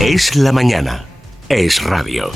Es la mañana. Es radio.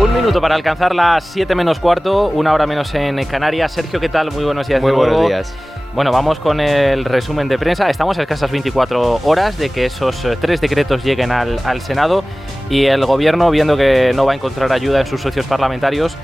Un minuto para alcanzar las 7 menos cuarto, una hora menos en Canarias. Sergio, ¿qué tal? Muy buenos días. Muy de buenos nuevo. días. Bueno, vamos con el resumen de prensa. Estamos a escasas 24 horas de que esos eh, tres decretos lleguen al, al Senado y el gobierno, viendo que no va a encontrar ayuda en sus socios parlamentarios,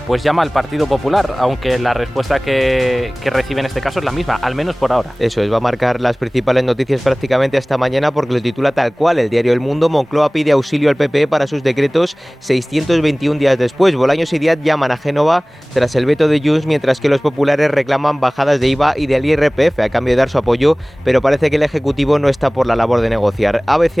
pues llama al Partido Popular, aunque la respuesta que, que recibe en este caso es la misma, al menos por ahora. Eso es, va a marcar las principales noticias prácticamente hasta mañana porque lo titula tal cual el diario El Mundo. Moncloa pide auxilio al PP para sus decretos 621 días después. Bolaños y Díaz llaman a Génova tras el veto de Junts, mientras que los populares reclaman bajadas de IVA y del IRPF a cambio de dar su apoyo, pero parece que el Ejecutivo no está por la labor de negociar. ABC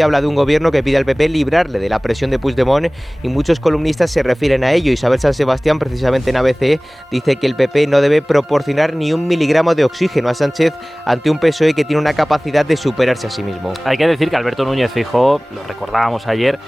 habla de un gobierno que pide al PP librarle de la presión de Puigdemont y muchos columnistas se refieren a ello. Isabel San Sebastián, en ABC, dice que el PP no debe proporcionar ni un miligramo de oxígeno a Sánchez ante un PSOE que tiene una capacidad de superarse a sí mismo. Hay que decir que Alberto Núñez Fijó, lo recordábamos ayer,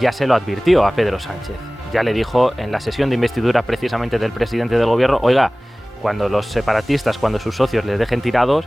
ya se lo advirtió a Pedro Sánchez. Ya le dijo en la sesión de investidura precisamente del presidente del gobierno, oiga, cuando los separatistas, cuando sus socios les dejen tirados,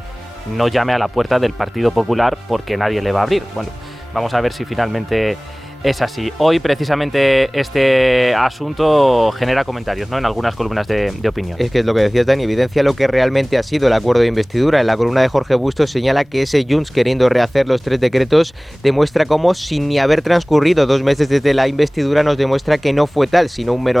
no llame a la puerta del Partido Popular porque nadie le va a abrir. Bueno, vamos a ver si finalmente es así. Hoy precisamente este asunto genera comentarios ¿no? en algunas columnas de, opinión. Es que lo que decías, Dani, evidencia lo que realmente ha sido el acuerdo de investidura. En la columna de Jorge Bustos señala que ese Junts queriendo rehacer los tres decretos demuestra cómo, sin ni haber transcurrido dos meses desde la investidura, nos demuestra que no fue tal, sino un mero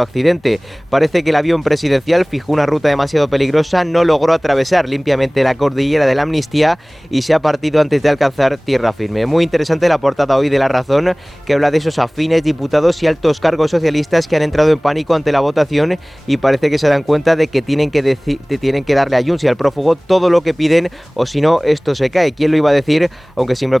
accidente. Parece que el avión presidencial fijó una ruta demasiado peligrosa, no logró atravesar limpiamente la cordillera de la amnistía y se ha partido antes de alcanzar tierra firme. Muy interesante la portada hoy de La Razón, que habla de esos afines, diputados y altos cargos socialistas que han entrado en pánico ante la votación y parece que se dan cuenta de que tienen que, de- tienen que darle a Junts y al prófugo todo lo que piden o si no, esto se cae. ¿Quién lo iba a decir? Aunque si me lo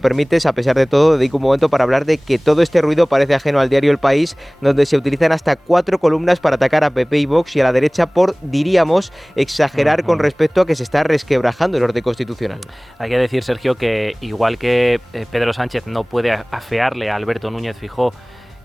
permites, a pesar de todo, dedico un momento para hablar de que todo este ruido parece ajeno al diario El País, donde se utilizan hasta cuatro columnas para atacar a PP y Vox y a la derecha por, diríamos, exagerar con respecto a que se está resquebrajando el orden constitucional. Hay que decir, Sergio, que igual que eh, Pedro Sánchez no puede afearle a Alberto Núñez Fijó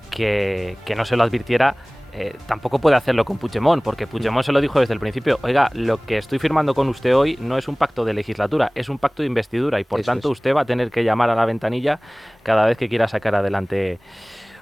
que, que no se lo advirtiera, eh, tampoco puede hacerlo con Puigdemont, porque Puigdemont se lo dijo desde el principio, oiga, lo que estoy firmando con usted hoy no es un pacto de legislatura, es un pacto de investidura y por Eso tanto es. usted va a tener que llamar a la ventanilla cada vez que quiera sacar adelante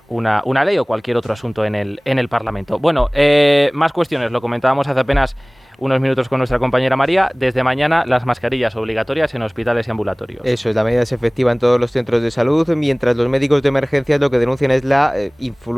una, una ley o cualquier otro asunto en el, en el Parlamento. Bueno, eh, más cuestiones, lo comentábamos hace apenas unos minutos con nuestra compañera María. Desde mañana las mascarillas obligatorias en hospitales y ambulatorios. Eso es, la medida es efectiva en todos los centros de salud, mientras los médicos de emergencias lo que denuncian es la, eh,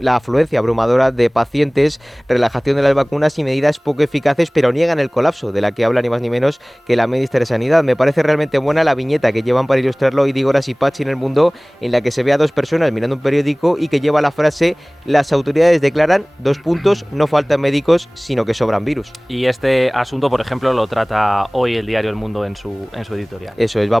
la afluencia abrumadora de pacientes, relajación de las vacunas y medidas poco eficaces, pero niegan el colapso de la que habla ni más ni menos que la ministra de Sanidad. Me parece realmente buena la viñeta que llevan para ilustrarlo hoy Digoras y Pachi en el mundo, en la que se ve a dos personas mirando un periódico y que lleva la frase las autoridades declaran, dos puntos, no faltan médicos, sino que sobran virus. Y este asunto, por ejemplo, lo trata hoy el diario El Mundo en su, en su editorial. Eso es, va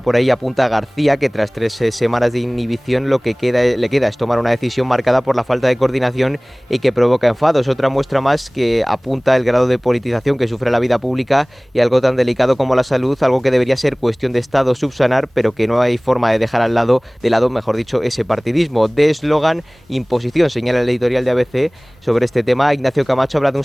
por ahí, apunta García que tras tres eh, semanas de inhibición lo que queda, le queda es tomar una decisión marcada por la falta de coordinación y que provoca enfados. Otra muestra más que apunta el grado de politización que sufre la vida pública y algo tan delicado como la salud, algo que debería ser cuestión de Estado subsanar, pero que no hay forma de dejar al lado, de lado, mejor dicho, ese partidismo. De eslogan, imposición, señala el editorial de ABC sobre este tema. Ignacio Camacho habla de un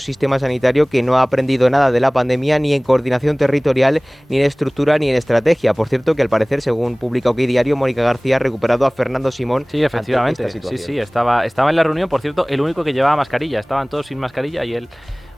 sistema sanitario que no ha aprendido nada de la pandemia ni en coordinación territorial, ni en estructura, ni en estrategia. Por cierto, que al parecer, según publica OK Diario, Mónica García ha recuperado a Fernando Simón. Sí, efectivamente. ante esta Sí, sí, estaba, estaba en la reunión, por cierto, el único que llevaba mascarilla. Estaban todos sin mascarilla y él,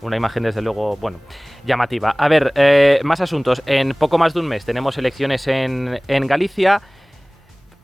una imagen desde luego, bueno, llamativa. A ver, eh, más asuntos. En poco más de un mes tenemos elecciones en, en Galicia.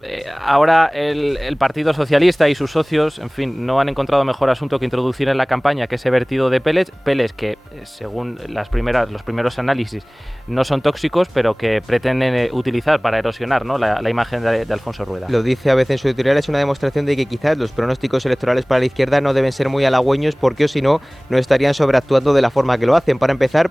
Eh, ahora el, Partido Socialista y sus socios, en fin, no han encontrado mejor asunto que introducir en la campaña que ese vertido de pellets, pellets que, eh, según las primeras, los primeros análisis, no son tóxicos, pero que pretenden eh, utilizar para erosionar ¿no? la, imagen de, Alfonso Rueda. Lo dice a veces en su editorial, es una demostración de que quizás los pronósticos electorales para la izquierda no deben ser muy halagüeños, porque o si no, no estarían sobreactuando de la forma que lo hacen. Para empezar,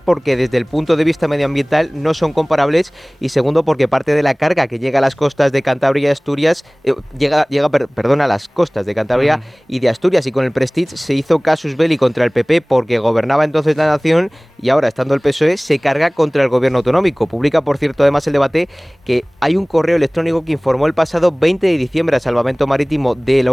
porque desde el punto de vista medioambiental no son comparables, y segundo, porque parte de la carga que llega a las costas de Cantabria Asturias, eh, llega, llega perdón, a las costas de Cantabria y de Asturias. Y con el Prestige se hizo casus belli contra el PP porque gobernaba entonces la nación y ahora, estando el PSOE, se carga contra el gobierno autonómico. Publica, por cierto, además el debate que hay un correo electrónico que informó el pasado 20 de diciembre al Salvamento Marítimo de lo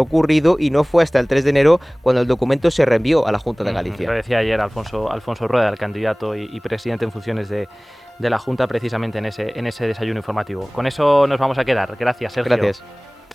ocurrido y no fue hasta el 3 de enero cuando el documento se reenvió a la Junta de Galicia. Lo decía ayer Alfonso, Alfonso Rueda, el candidato y, presidente en funciones de, de la Junta precisamente en ese, en ese desayuno informativo. Con eso nos vamos a quedar. Gracias, Sergio. Gracias.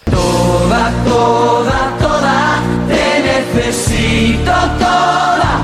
Toda, toda, toda, te necesito toda,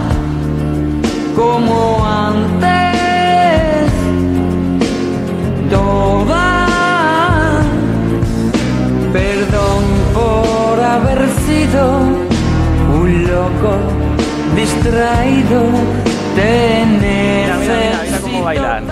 como antes. Toda, perdón por haber sido un loco distraído, tener bailan.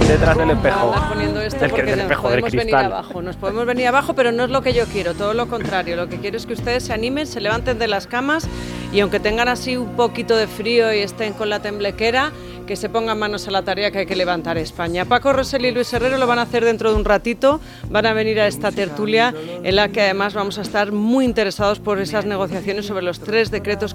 Detrás del espejo. del, espejo del cristal. abajo, nos podemos venir abajo, pero no es lo que yo quiero, todo lo contrario. Lo que quiero es que ustedes se animen, se levanten de las camas y aunque tengan así un poquito de frío y estén con la temblequera, que se pongan manos a la tarea que hay que levantar España. Paco Rosell y Luis Herrero lo van a hacer dentro de un ratito, van a venir a esta tertulia en la que además vamos a estar muy interesados por esas negociaciones sobre los tres decretos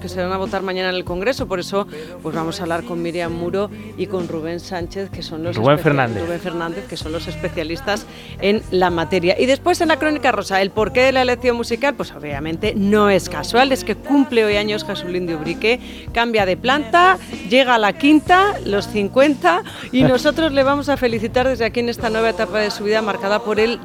que se van a votar mañana en el Congreso, por eso pues vamos a hablar con Miriam Muro y con Rubén Sánchez, que son los Rubén Fernández. Rubén Fernández, que son los especialistas en la materia. Y después en la crónica rosa, el porqué de la elección musical, pues obviamente no es casual, es que cumple hoy años Jesulín de Ubrique, cambia de planta, llega a la quinta, los 50 y nosotros le vamos a felicitar desde aquí en esta nueva etapa de su vida marcada por el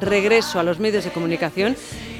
regreso a los medios de comunicación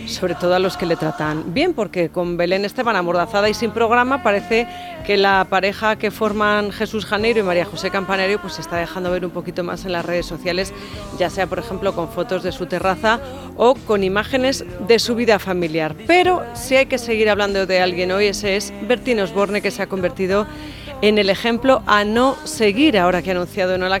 sobre todo a los que le tratan bien, porque con Belén Esteban amordazada y sin programa, parece que la pareja que forman Jesús Janeiro y María José Campanario pues se está dejando ver un poquito más en las redes sociales, ya sea por ejemplo con fotos de su terraza o con imágenes de su vida familiar. Pero si hay que seguir hablando de alguien hoy, ese es Bertín Osborne, que se ha convertido en el ejemplo a no seguir ahora que ha anunciado Enola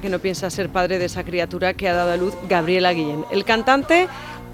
que no piensa ser padre de esa criatura que ha dado a luz Gabriela Guillén. El cantante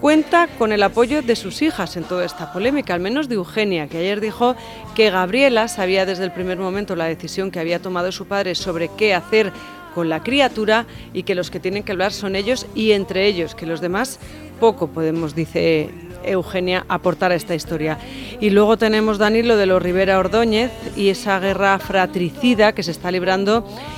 cuenta con el apoyo de sus hijas en toda esta polémica, al menos de Eugenia, que ayer dijo que Gabriela sabía desde el primer momento la decisión que había tomado su padre sobre qué hacer con la criatura y que los que tienen que hablar son ellos y entre ellos, que los demás poco podemos, dice Eugenia aportar a esta historia. Y luego tenemos, Dani, lo de los Rivera Ordóñez y esa guerra fratricida que se está librando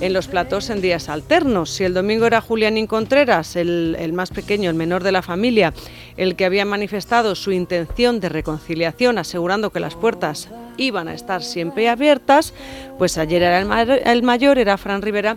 en los platos en días alternos. Si el domingo era Julianín Contreras, el, más pequeño, el menor de la familia, el que había manifestado su intención de reconciliación, asegurando que las puertas iban a estar siempre abiertas, pues ayer era el mayor, era Fran Rivera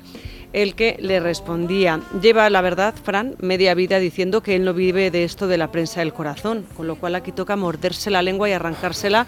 el que le respondía. Lleva, la verdad, Fran, media vida diciendo que él no vive de esto de la prensa del corazón, con lo cual aquí toca morderse la lengua y arrancársela,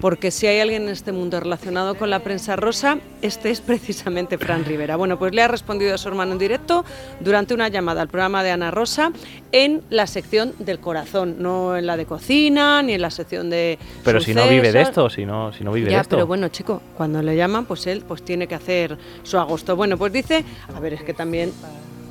porque si hay alguien en este mundo relacionado con la prensa rosa, este es precisamente Fran Rivera. Bueno, pues le ha respondido a su hermano en directo durante una llamada al programa de Ana Rosa en la sección del corazón, no en la de cocina ni en la sección de. Pero si no vive de esto, si no, si no vive de esto. Pero bueno, chico, cuando le llaman, pues él pues tiene que hacer su agosto. Bueno, pues dice a ver, es que también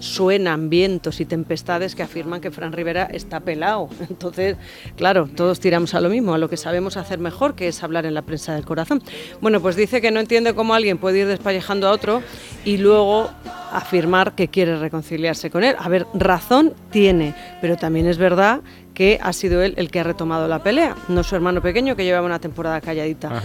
suenan vientos y tempestades que afirman que Fran Rivera está pelado. Entonces, claro, todos tiramos a lo mismo, a lo que sabemos hacer mejor, que es hablar en la prensa del corazón. Bueno, pues dice que no entiende cómo alguien puede ir despallejando a otro y luego afirmar que quiere reconciliarse con él. A ver, razón tiene, pero también es verdad que ha sido él el que ha retomado la pelea, no su hermano pequeño que llevaba una temporada calladita,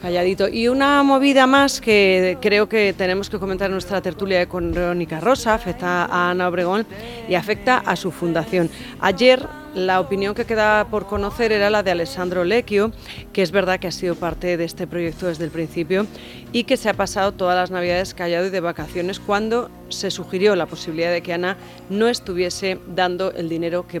calladito. Y una movida más que creo que tenemos que comentar en nuestra tertulia con Verónica Rosa, afecta a Ana Obregón y afecta a su fundación. Ayer la opinión que queda por conocer era la de Alessandro Lecchio, que es verdad que ha sido parte de este proyecto desde el principio y que se ha pasado todas las navidades callado y de vacaciones cuando se sugirió la posibilidad de que Ana no estuviese dando el dinero que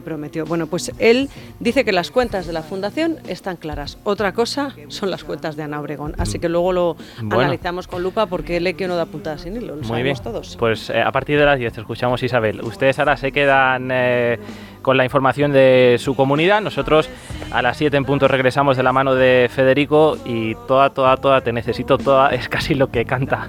prometió. Bueno, pues él dice que las cuentas de la fundación están claras. Otra cosa son las cuentas de Ana Obregón. Así que luego lo analizamos con lupa porque que no da puntadas sin hilo. Lo Muy bien. todos. Pues eh, a partir de las 10 escuchamos Isabel. Ustedes ahora se quedan eh, con la información de su comunidad. Nosotros a las 7 en punto regresamos de la mano de Federico y toda, toda, toda, te necesito toda, es casi lo que canta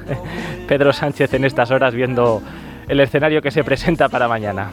Pedro Sánchez en estas horas viendo el escenario que se presenta para mañana.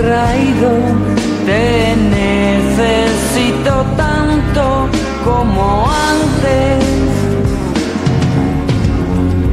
Distraído, te necesito tanto como antes.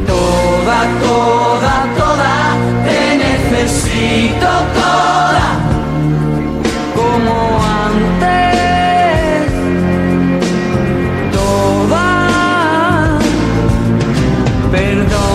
Toda, toda, toda, te necesito toda como antes. Toda, perdón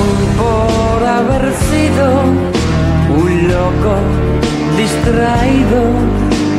distraído,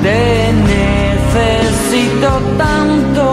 te necesito tanto